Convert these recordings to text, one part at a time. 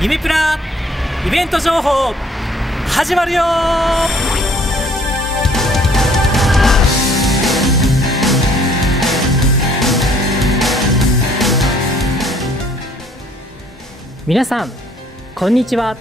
夢プライベント情報始まるよ。皆さんこんにちは。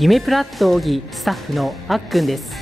夢プラット奥義スタッフのあっくんです。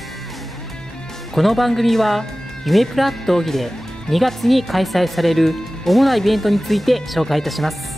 この番組は夢プラット奥義で2月に開催される主なイベントについて紹介いたします。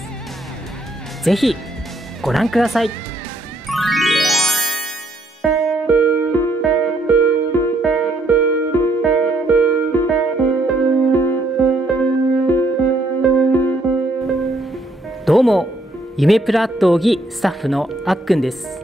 ぜひご覧ください。どうも夢プラット奥義スタッフのあっくんです。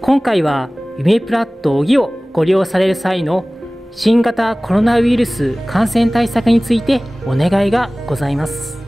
今回は夢プラット奥義をご利用される際の新型コロナウイルス感染対策についてお願いがございます。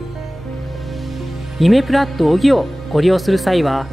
夢プラット奥義をご利用する際は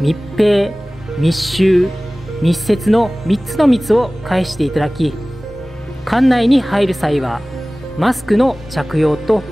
密閉密集密接の3つの密を介していただき館内に入る際はマスクの着用と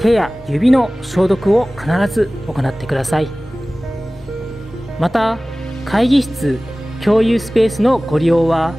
手や指の消毒を必ず行ってください。また会議室共有スペースのご利用は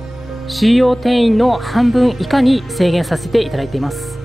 収容定員の半分以下に制限させていただいています。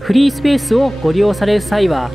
フリースペースをご利用される際は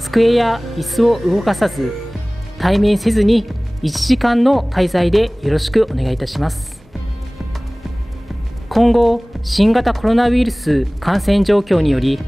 机や椅子を動かさず対面せずに1時間の滞在でよろしくお願いいたします。今後新型コロナウイルス感染状況により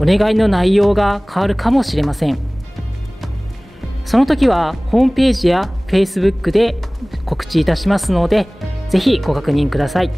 お願いの内容が変わるかもしれません。その時はホームページや Facebook で告知いたしますのでぜひご確認ください。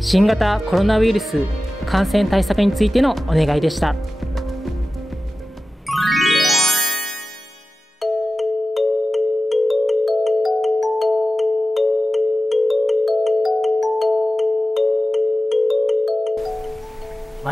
新型コロナウイルス感染対策についてのお願いでした。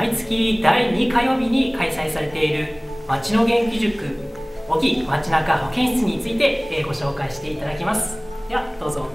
毎月第2火曜日に開催されている町の元気塾沖町中保健室についてご紹介していただきます。ではどうぞ。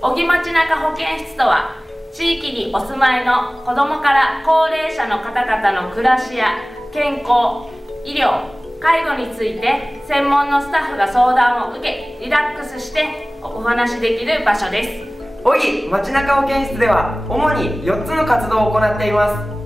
沖町中保健室とは地域にお住まいの子どもから高齢者の方々の暮らしや健康医療介護について専門のスタッフが相談を受けリラックスしてお話しできる場所です。小木町中保健室では主に4つの活動を行っています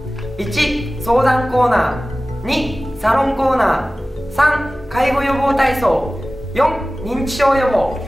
1相談コーナー2サロンコーナー3介護予防体操4認知症予防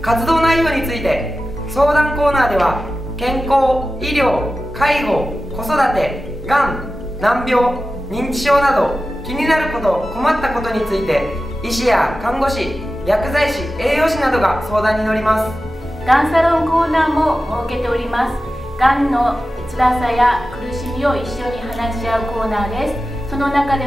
活動内容について相談コーナーでは健康医療介護子育てがん難病認知症など気になること困ったことについて医師や看護師薬剤師栄養士などが相談に乗ります。がんサロンコーナーも設けております。がんの辛さや苦しみを一緒に話し合うコーナーです。その中で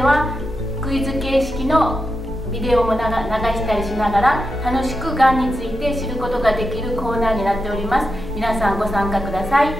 はクイズ形式のビデオも流したりしながら楽しくがんについて知ることができるコーナーになっております。皆さんご参加ください。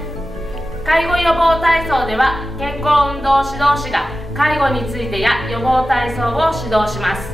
介護予防体操では健康運動指導士が介護についてや予防体操を指導します。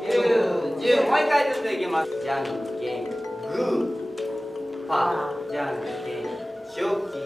9、10もう一回ずついきます。じゃんけんグーパーじゃんけんチョキ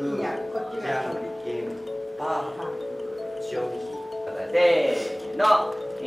グー。じゃんけんパーチョキせーの。い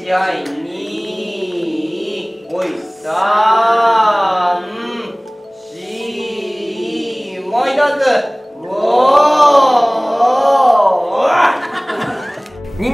いじゃんにおい三四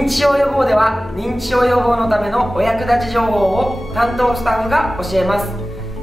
認知症予防では認知症予防のためのお役立ち情報を担当スタッフが教えます。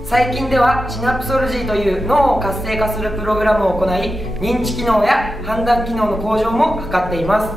最近ではシナプソロジーという脳を活性化するプログラムを行い認知機能や判断機能の向上も図っています。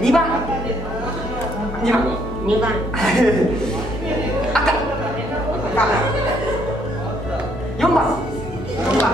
2番。2番。2番。4番。4番。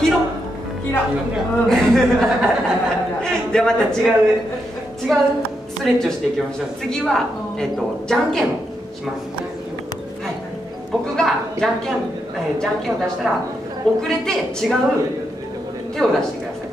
黄色。黄色じゃあまた違う違うストレッチをしていきましょう。次は、えーと、じゃんけんをします。はい。僕がじゃんけん、えー、じゃんけんを出したら遅れて違う手を出してください、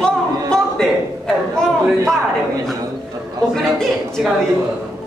ポンポンってえーポンパーでお願いします。遅れて違う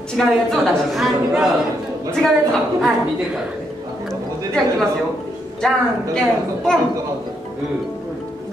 違うやつを出してください。違うやつをはい。ではいきますよじゃんけんポング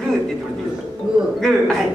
ーって言ってもらっていいですか？グー。はい。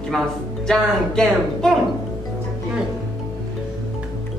いきます。じゃんけんポン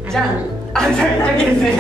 じゃん。あじゃんけんですね。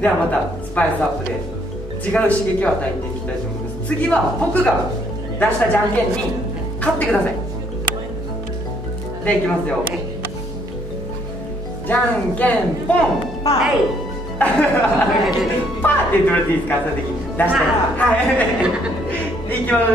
ではまたスパイスアップで違う刺激を与えていきたいと思います。次は僕が出したじゃんけんに勝ってください。でいきますよ。じゃんけんポンパーパーってもらってい。い。ですかその時に出したらはい。でい。きます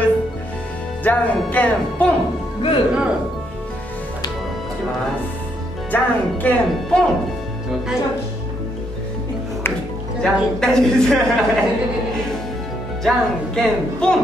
じゃんけんポングーうんい。きますじゃんけんポンじゃん大丈夫ですじゃんけんポン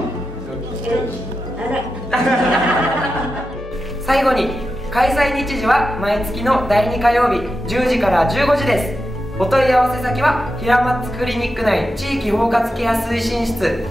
最後に開催日時は毎月の第2火曜日10時から15時ですお問い合わせ先は平松クリニック内地域包括ケア推進室。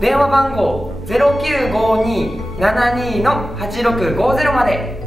電話番号0952-72-8650まで。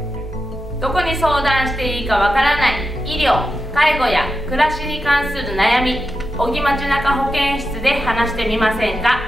どこに相談していいかわからない医療介護や暮らしに関する悩み小木町中保健室で話してみませんか？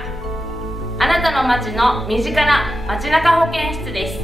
あなたの町の身近な町中保健室です。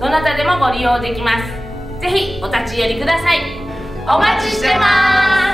どなたでもご利用できます。ぜひお立ち寄りください。お待ちしてます。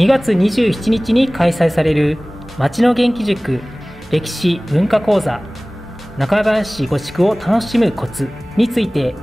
2月27日に開催される町の元気塾歴史文化講座中林五宿を楽しむコツについて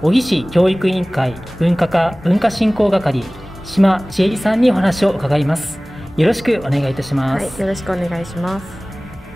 小木市教育委員会文化課文化振興係島千恵里さんにお話を伺いますよろしくお願いいたしますはい、よろしくお願いします。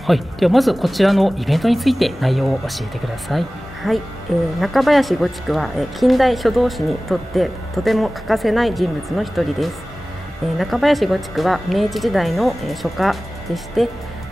はい、ではまずこちらのイベントについて内容を教えてくださいはい、えー中林五地は、えー近代書道史にとってとても欠かせない人物の一人です。えー中林五地は明治時代の、えー書家でして、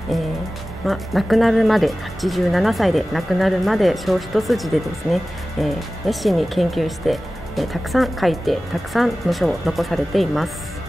えーま、亡くなるまで87歳で亡くなるまで小一筋でですね、えー熱心に研究して、えーたくさん書いてたくさんの書を残されています。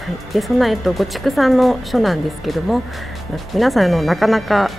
はい、でそんな、えっと、五畜さんの書なんですけどもな皆さんあのなかなか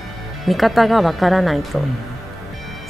見方がわからないと、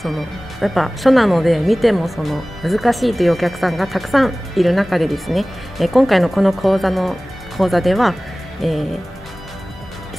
そのやっぱ書なので見てもその難しいというお客さんがたくさんいる中でですね、えー今回のこの講座の講座では、えー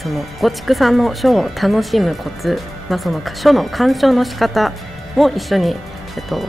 その五畜さんの書を楽しむコツ、まあ、その書の鑑賞の仕方も一緒に、えっと、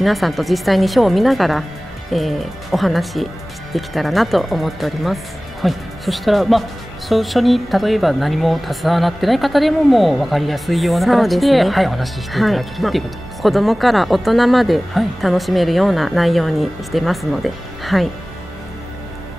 皆さんと実際に書を見ながら、えーお話しできたらなと思っております。はい、そしたら、まあ、最初に例えば何も携わってない方でももう分かりやすいような形でね。はい、お話ししていただける、はいということ子供から大人まではい、楽しめるような内容にしてますので、はい、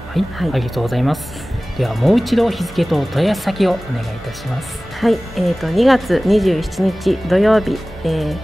はい、はい。ありがとうございます。ではもう一度日付と問い合わせ先をお願いいたします。はい、えー、と2月27日土曜日、え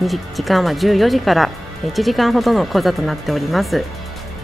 ー、時時間は14時から1時間ほどの講座となっております。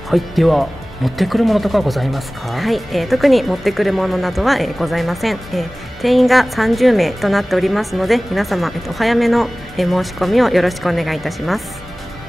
はい、では持ってくるものとかございますか？はい、えー特に持ってくるものなどは、えーございません、えー定員が30名となっておりますので皆様、えーとお早めの、えー申し込みをよろしくお願いいたします。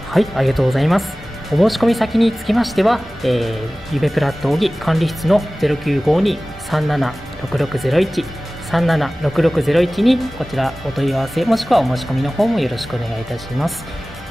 はい、ありがとうございます。お申し込み先につきましては、えー、ゆめプラット扇管理室の0952-376601 376601にこちらお問い合わせもしくはお申し込みの方もよろしくお願いいたします。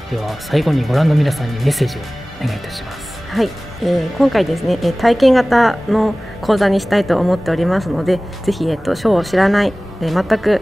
では最後にご覧の皆さんにメッセージをお願いいたします。はい、えー今回ですね、えー体験型の講座にしたいと思っておりますので、ぜひえっ、と書を知らない、えー全く、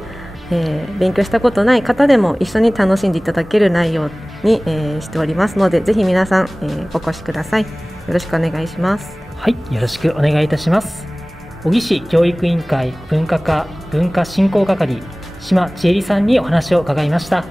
えー勉強したことない方でも一緒に楽しんでいただける内容に、えーしておりますので、ぜひ皆さん、えーお越しください。よろしくお願いします。はい、よろしくお願いいたします。小木市教育委員会文化課文化振興係島千恵里さんにお話を伺いました。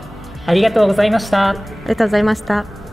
ありがとうございました。ありがとうございました。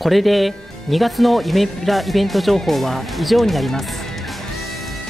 これで2月の夢プライベント情報は以上になります。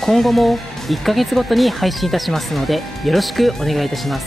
今後も1ヶ月ごとに配信いたしますのでよろしくお願いいたします。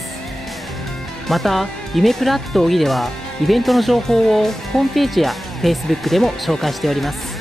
また夢プラット小木ではイベントの情報をホームページや Facebook でも紹介しております。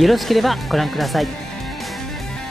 よろしければご覧ください。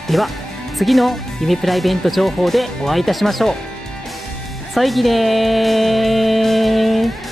では次の夢プライベント情報でお会いいたしましょう。そいぎでー